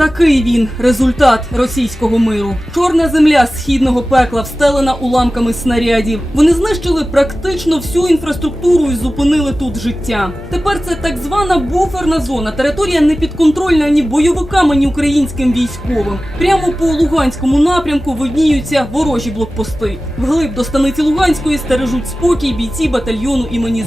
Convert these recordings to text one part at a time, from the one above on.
Такий він результат російського миру. Чорна земля східного пекла встелена уламками снарядів. Вони знищили практично всю інфраструктуру і зупинили тут життя. Тепер це так звана буферна зона. Територія не підконтрольна ні бойовикам, ні українським військовим. Прямо по Луганському напрямку видніються ворожі блокпости. Вглиб до станиці Луганської стережуть спокій бійці батальйону імені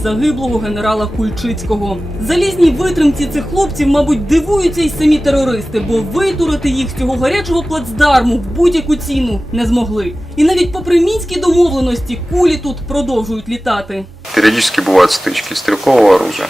загиблого генерала Кульчицького. Залізній витримці цих хлопців, мабуть, дивуються й самі терористи, бо витурити їх з цього гарячого плацдарму в будь-яку ціну не змогли. І навіть попри мінські домовленості кулі тут продовжують літати. Периодически бывают стычки стрелкового оружия.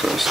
То есть,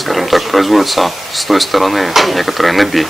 скажем так, производятся с той стороны некоторые набеги.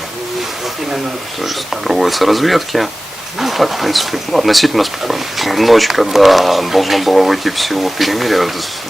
То есть проводятся разведки. Ну так, в принципе, ну, относительно спокойно. В ночь, когда должно было войти в силу перемирия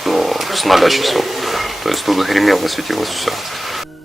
до, с 0 часов, то есть тут гремело и светилось все.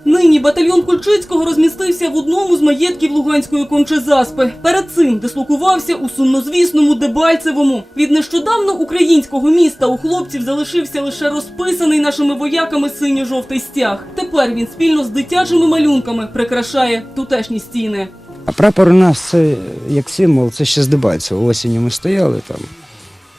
Нині батальйон Кульчицького розмістився в одному з маєтків Луганської кончезаспи. Перед цим дислокувався у сумнозвісному Дебальцевому. Від нещодавно українського міста у хлопців залишився лише розписаний нашими вояками синьо-жовтий стяг. Тепер він спільно з дитячими малюнками прикрашає тутешні стіни. А прапор у нас це як символ, це ще з Дебальцева. Осінню ми стояли там.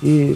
І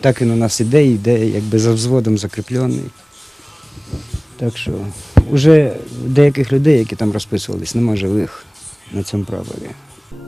так він у нас іде, йде, якби за взводом закріплений. Так що вже деяких людей, які там розписувались, нема живих на цьому прапорі.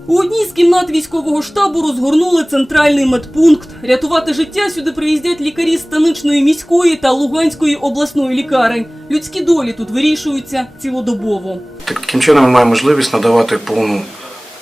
У одній з кімнат військового штабу розгорнули центральний медпункт. Рятувати життя сюди приїздять лікарі станичної міської та Луганської обласної лікарень. Людські долі тут вирішуються цілодобово. Таким чином ми маємо можливість надавати повну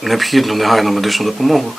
необхідну негайну медичну допомогу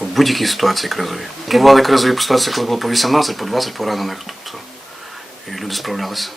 в будь-якій ситуації кризовій. Бували кризові ситуації, коли було по 18, по 20 поранених, тобто і люди справлялися.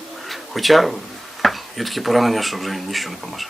Хоча є такі поранення, що вже нічого не поможе.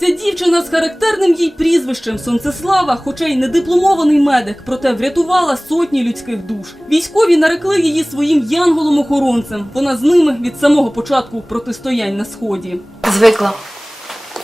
Ця дівчина з характерним їй прізвищем Сонцеслава, хоча й не дипломований медик, проте врятувала сотні людських душ. Військові нарекли її своїм янголом-охоронцем. Вона з ними від самого початку протистоянь на сході. Звикла.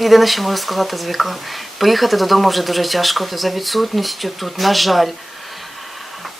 Єдине, що можу сказати, звикла. Поїхати додому вже дуже тяжко. За відсутністю тут, на жаль,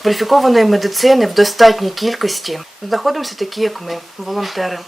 кваліфікованої медицини в достатній кількості знаходимося такі, як ми, волонтери,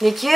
які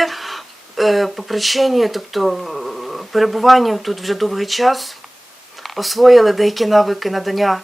по причині, тобто е, перебування тут вже довгий час, освоїли деякі навики надання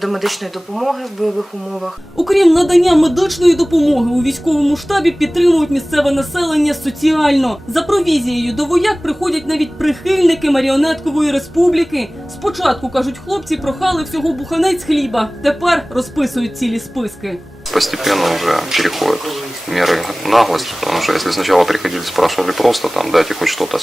до медичної допомоги в бойових умовах. Окрім надання медичної допомоги, у військовому штабі підтримують місцеве населення соціально. За провізією до вояк приходять навіть прихильники маріонеткової республіки. Спочатку кажуть, хлопці прохали всього буханець хліба. Тепер розписують цілі списки. Постепенно уже переходят меры наглости, потому что если сначала приходили, спрашивали просто там, дайте хоть что-то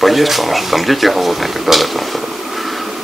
поесть, потому что там дети голодные и так далее, тому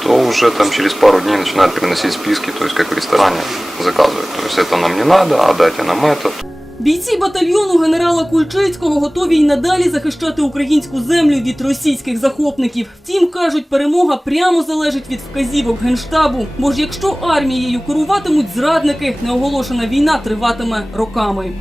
то уже там через пару дней начинают приносить списки, то есть как в ресторане заказывают. То есть это нам не надо, а дайте нам это. Бійці батальйону генерала Кульчицького готові й надалі захищати українську землю від російських захопників. Втім, кажуть, перемога прямо залежить від вказівок генштабу. Бо ж якщо армією керуватимуть зрадники, неоголошена війна триватиме роками.